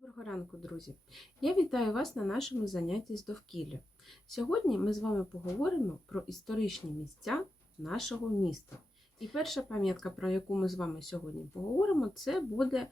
Доброго ранку, друзі! Я вітаю вас на нашому занятті з довкілля. Сьогодні ми з вами поговоримо про історичні місця нашого міста. І перша пам'ятка, про яку ми з вами сьогодні поговоримо, це буде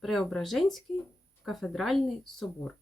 Преображенський кафедральний собор.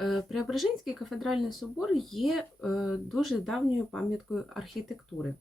Е, Преображенський кафедральний собор є е, дуже давньою пам'яткою архітектури.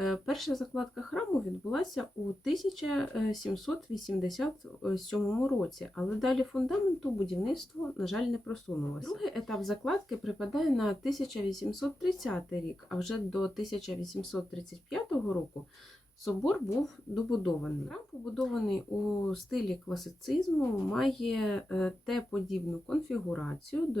Е, Перша закладка храму відбулася у 1787 році, але далі фундаменту будівництво, на жаль, не просунулося. Другий етап закладки припадає на 1830 рік, а вже до 1835 року собор був добудований. Храм побудований у стилі класицизму, має е, Т-подібну конфігурацію, до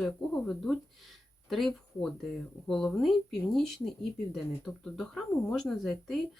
якого ведуть три входи: головний, північний і південний. Тобто до храму можна зайти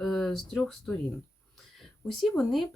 е, з трьох сторін. Усі вони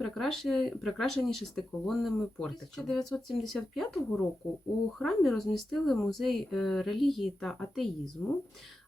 прикрашені, шестиколонними портиками. 1975 року у храмі розмістили музей е, релігії та атеїзму,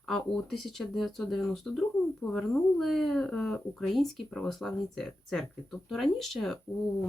а у 1992-му повернули е, Українській православній церкві. Тобто раніше у,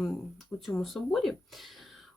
у цьому соборі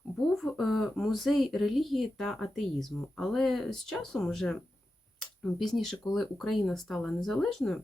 був е, музей релігії та атеїзму. Але з часом, уже пізніше, коли Україна стала незалежною,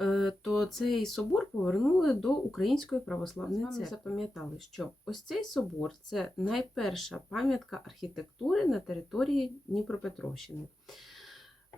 е, то цей собор повернули до Української православної церкви. запам'ятали, що ось цей собор це найперша пам'ятка архітектури на території Дніпропетровщини.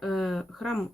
Е, Храм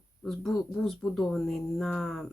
був збудований на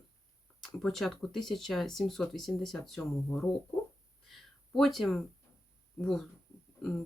початку 1787 року. Потім був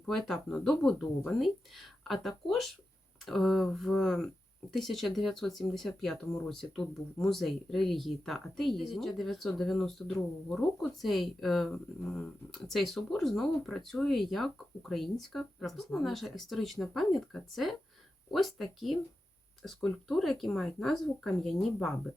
поетапно добудований, а також е, в 1975 році тут був музей релігії та атеїзму. 1992 року цей, е, цей собор знову працює як українська православна наша історична пам'ятка це ось такі скульптури, які мають назву Кам'яні баби.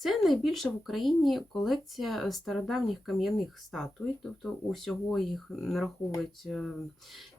Це найбільша в Україні колекція стародавніх кам'яних статуй, тобто усього їх нараховують е,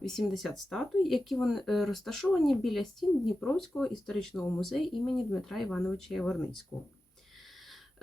80 статуй, які вони е, розташовані біля стін Дніпровського історичного музею імені Дмитра Івановича Яворницького.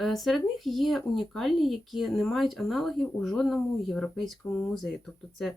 Е, Серед них є унікальні, які не мають аналогів у жодному європейському музеї. Тобто це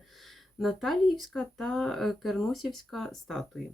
Наталіївська та е, Керносівська статуї.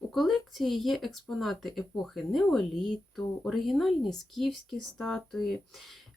У колекції є експонати епохи неоліту, оригінальні скіфські статуї,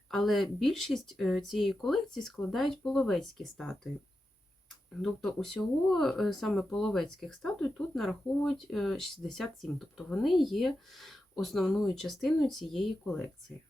але більшість е, цієї колекції складають половецькі статуї. Тобто усього е, саме половецьких статуй тут нараховують е, 67, тобто вони є основною частиною цієї колекції.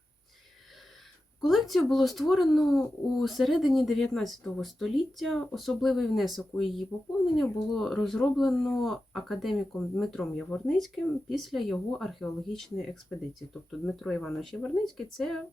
Колекцію було створено у середині 19 століття. Особливий внесок у її поповнення було розроблено академіком Дмитром Яворницьким після його археологічної експедиції. Тобто Дмитро Іванович Яворницький це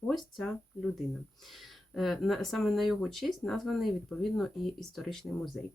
ось ця людина. Е, Саме на його честь названий відповідно і історичний музей.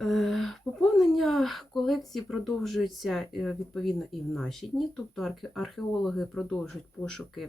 Е, Поповнення колекції продовжується е, відповідно і в наші дні, тобто археологи продовжують пошуки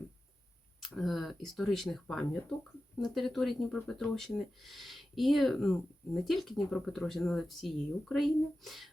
історичних пам'яток на території Дніпропетровщини. І ну, не тільки Дніпропетровщини, але всієї України.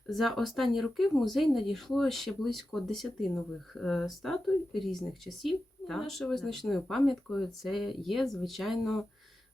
За останні роки в музей надійшло ще близько 10 нових е, статуй різних часів. Та нашою визначною пам'яткою це є, звичайно,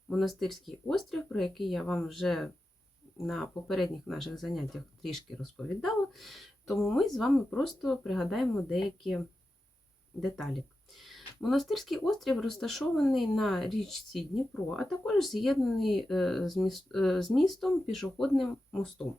монастирський острів, про який я вам вже на попередніх наших заняттях трішки розповідала. Тому ми з вами просто пригадаємо деякі деталі. Монастирський острів розташований на річці Дніпро, а також з'єднаний е, з е, з містом пішохідним мостом.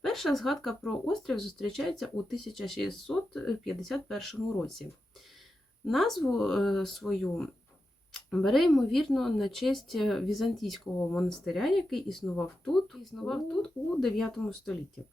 Перша згадка про острів зустрічається у 1651 році. Назву е, свою бере, ймовірно, на честь візантійського монастиря, який існував тут, існував тут у 9 столітті.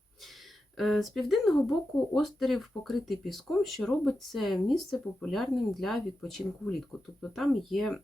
Е, З південного боку острів покритий піском, що робить це місце популярним для відпочинку влітку. Тобто там є,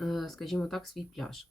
е, скажімо так, свій пляж.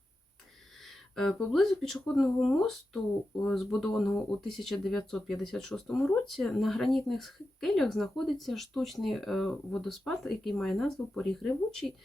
Е, Поблизу пішохідного мосту, збудованого у 1956 році, на гранітних скелях знаходиться штучний водоспад, який має назву Поріг Ревучий,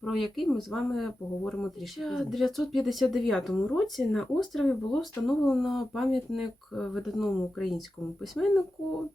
про який ми з вами поговоримо трішки. У 1959 році на острові було встановлено пам'ятник е, видатному українському письменнику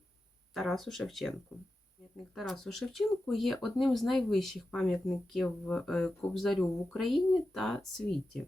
Тарасу Шевченку. Пам'ятник Тарасу Шевченку є одним з найвищих пам'ятників е, Кобзарю в Україні та світі.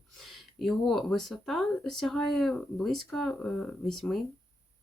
Його висота сягає близько е, 8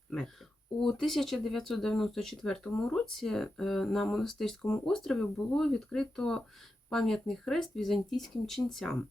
метрів. У 1994 році е, на монастирському острові було відкрито пам'ятний хрест візантійським ченцям.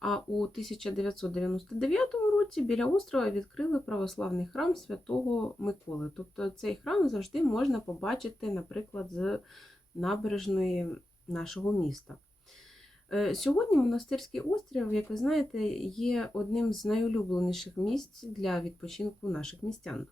А у 1999 році біля острова відкрили православний храм святого Миколи. Тобто цей храм завжди можна побачити, наприклад, з набережної нашого міста. Е, Сьогодні монастирський острів, як ви знаєте, є одним з найулюбленіших місць для відпочинку наших містян.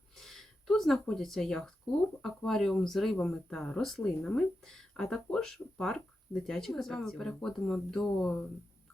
Тут знаходяться яхт-клуб, акваріум з рибами та рослинами, а також парк дитячих Ми з вами переходимо до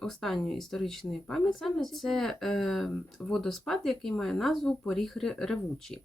останньої історичної пам'ятки. Саме це е, водоспад, який має назву Поріг Ревучий.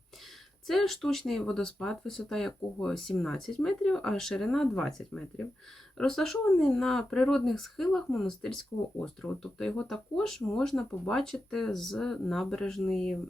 Це штучний водоспад, висота якого 17 метрів, а ширина 20 метрів. Розташований на природних схилах монастирського острову. Тобто його також можна побачити з набережної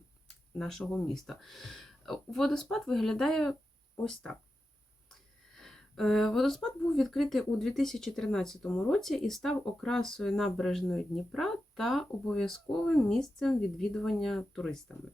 нашого міста. Водоспад виглядає ось так. Е, Водоспад був відкритий у 2013 році і став окрасою набережної Дніпра та обов'язковим місцем відвідування туристами.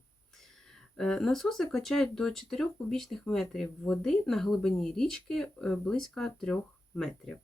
Е, Насоси качають до 4 кубічних метрів води на глибині річки е, близько 3 метрів.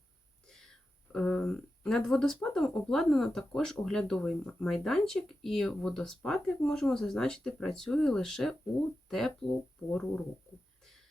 Над водоспадом обладнано також оглядовий майданчик, і водоспад, як можемо зазначити, працює лише у теплу пору року.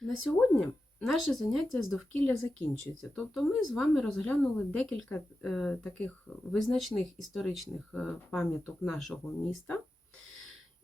На сьогодні наше заняття з довкілля закінчується. Тобто ми з вами розглянули декілька е, таких визначних історичних е, пам'яток нашого міста.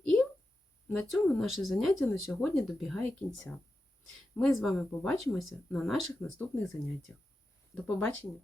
І на цьому наше заняття на сьогодні добігає кінця. Ми з вами побачимося на наших наступних заняттях. До побачення!